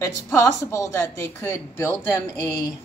It's possible that they could build them a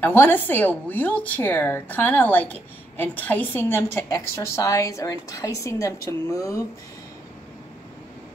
I want to say a wheelchair, kind of like enticing them to exercise or enticing them to move.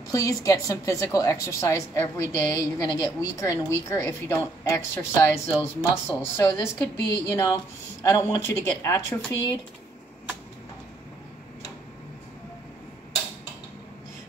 Please get some physical exercise every day. You're going to get weaker and weaker if you don't exercise those muscles. So this could be, you know, I don't want you to get atrophied.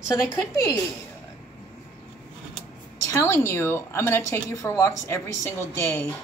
So they could be telling you, I'm going to take you for walks every single day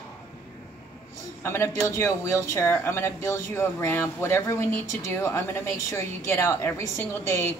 I'm going to build you a wheelchair. I'm going to build you a ramp. Whatever we need to do, I'm going to make sure you get out every single day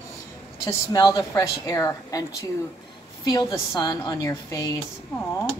to smell the fresh air and to feel the sun on your face. Aww.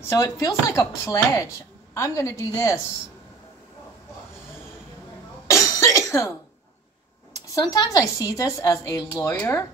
So it feels like a pledge. I'm going to do this. Sometimes I see this as a lawyer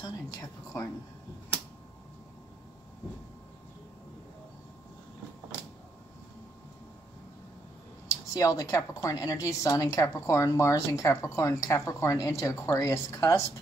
Sun in Capricorn. See all the Capricorn energy, Sun in Capricorn, Mars in Capricorn, Capricorn into Aquarius cusp.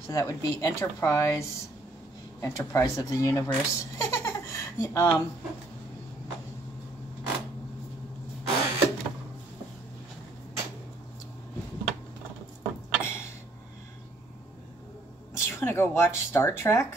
So that would be Enterprise, Enterprise of the Universe. um, want to go watch Star Trek?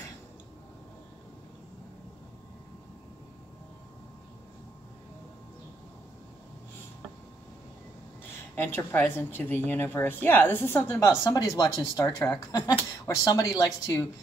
Enterprise into the universe. Yeah, this is something about somebody's watching Star Trek. or somebody likes to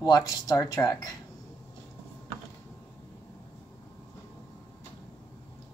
watch Star Trek.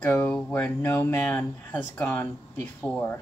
Go where no man has gone before.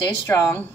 Stay strong.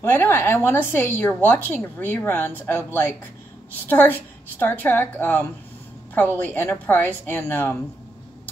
Well, anyway, I want to say you're watching reruns of like Star Star Trek, um, probably Enterprise, and um,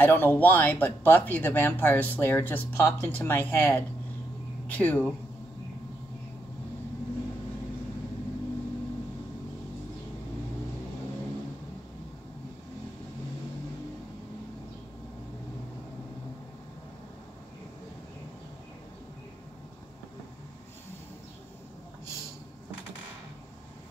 I don't know why, but Buffy the Vampire Slayer just popped into my head too.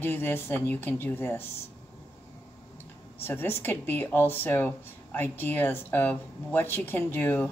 Do this, then you can do this. So this could be also ideas of what you can do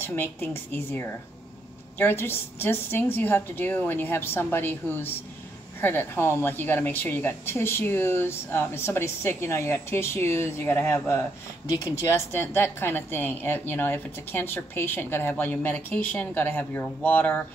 to make things easier. There are just, just things you have to do when you have somebody who's hurt at home. Like you got to make sure you got tissues. Um, if somebody's sick, you know, you got tissues. You got to have a decongestant, that kind of thing. If, you know, if it's a cancer patient, got to have all your medication. Got to have your water.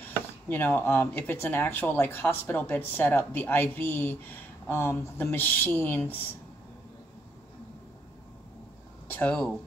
You know, um, if it's an actual like hospital bed setup, the IV, um, the machines, toe.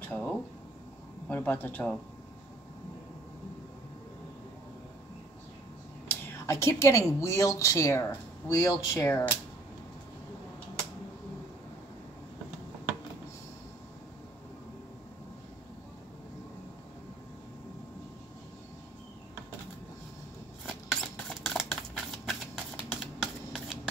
Toe? What about the toe? I keep getting wheelchair, wheelchair.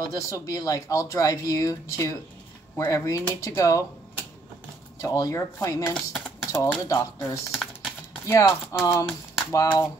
Oh, this will be like, I'll drive you to wherever you need to go, to all your appointments, to all the doctors. Yeah, um, wow.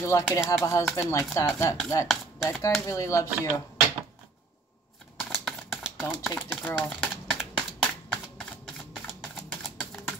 You're lucky to have a husband like that. That, that, that guy really loves you. Don't take the girl.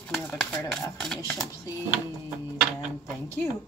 Can you have a card of affirmation, please? And thank you.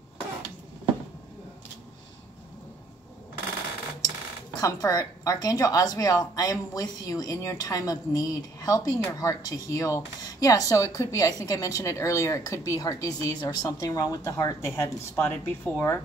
Comfort. Archangel Azrael, I am with you in your time of need, helping your heart to heal. Yeah, so it could be, I think I mentioned it earlier, it could be heart disease or something wrong with the heart they hadn't spotted before.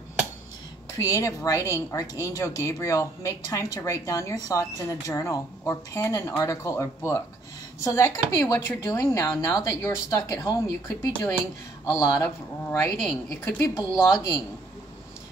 Creative writing, Archangel Gabriel, make time to write down your thoughts in a journal or pen an article or book. So that could be what you're doing now. Now that you're stuck at home, you could be doing a lot of writing. It could be blogging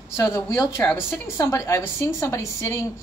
so the wheelchair, I was sitting somebody, I was seeing somebody sitting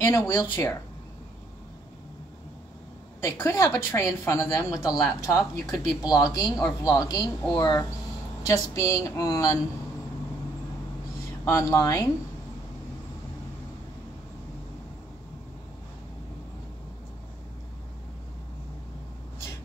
in a wheelchair. They could have a tray in front of them with a laptop. You could be blogging or vlogging or just being on online.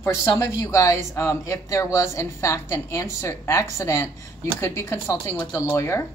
For some of you guys, um, if there was in fact an answer accident, you could be consulting with a lawyer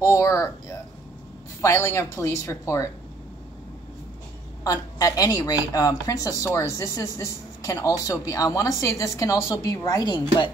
or filing a police report. On at any rate, um, Princess Swords. This is this can also be. I want to say this can also be writing, but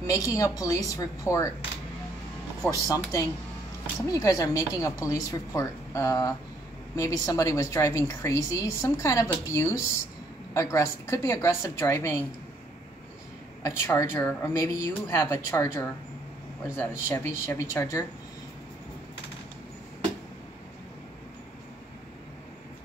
making a police report for something. Some of you guys are making a police report. Uh, maybe somebody was driving crazy. Some kind of abuse. Aggressive. It could be aggressive driving a Charger, or maybe you have a Charger. What is that, a Chevy? Chevy Charger?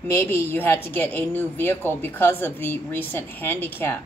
Maybe you had to get a new vehicle because of the recent handicap.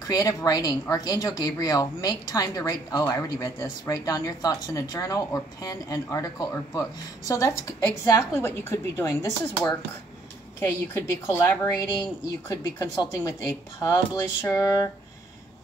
Creative writing, Archangel Gabriel, make time to write. Oh, I already read this. Write down your thoughts in a journal or pen an article or book. So that's exactly what you could be doing. This is work. Okay, you could be collaborating, you could be consulting with a publisher,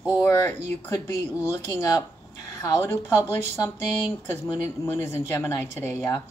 or you could be looking up how to publish something because Moon, Moon is in Gemini today, yeah?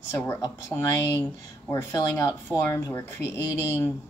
So we're applying, we're filling out forms, we're creating.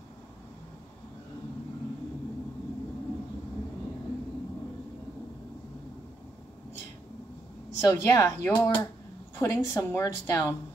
So yeah, you're putting some words down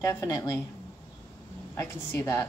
Definitely. I can see that.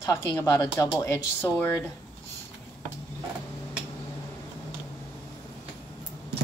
Talking about a double-edged sword.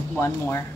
One more.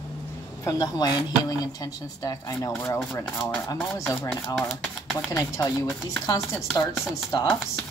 from the Hawaiian Healing Intentions deck. I know we're over an hour. I'm always over an hour. What can I tell you? With these constant starts and stops,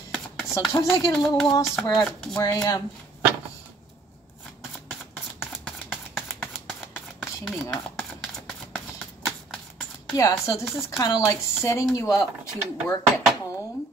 sometimes I get a little lost where I, where I am. Teaming up. Yeah, so this is kind of like setting you up to work at home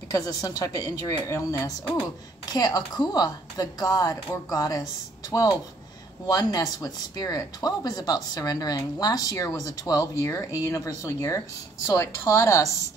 because of some type of injury or illness. Oh, Ke'akua, the god or goddess. 12, oneness with spirit. 12 is about surrendering. Last year was a 12 year, a universal year. So it taught us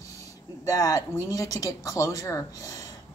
that we needed to get closure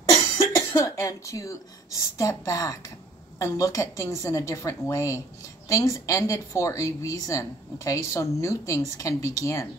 and to step back and look at things in a different way. Things ended for a reason, okay? So new things can begin.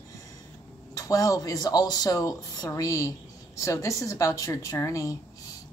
12 is also 3. So this is about your journey.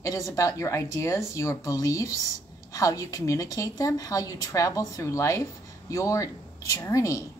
It is about your ideas, your beliefs, how you communicate them, how you travel through life, your journey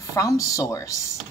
from source.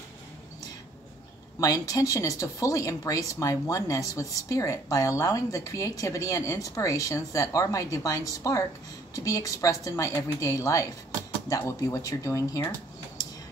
My intention is to fully embrace my oneness with spirit by allowing the creativity and inspirations that are my divine spark to be expressed in my everyday life. That will be what you're doing here.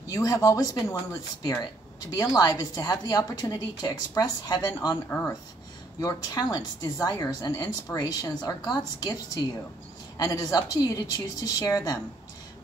You have always been one with spirit. To be alive is to have the opportunity to express heaven on earth. Your talents, desires, and inspirations are God's gifts to you, and it is up to you to choose to share them.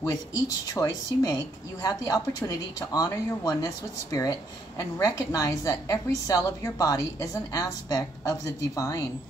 With each choice you make, you have the opportunity to honor your oneness with Spirit and recognize that every cell of your body is an aspect of the divine.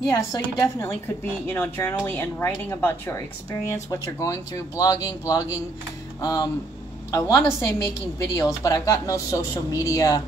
Yeah, so you definitely could be, you know, journaling and writing about your experience, what you're going through, blogging, blogging. Um, I want to say making videos, but I've got no social media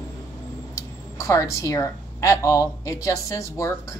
cards here at all. It just says work,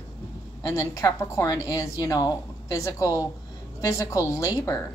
and then Capricorn is, you know, physical, physical labor.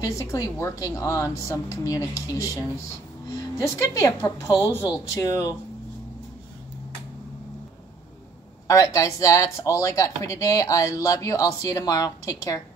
Physically working on some communications. This could be a proposal too. All right, guys, that's all I got for today. I love you. I'll see you tomorrow. Take care.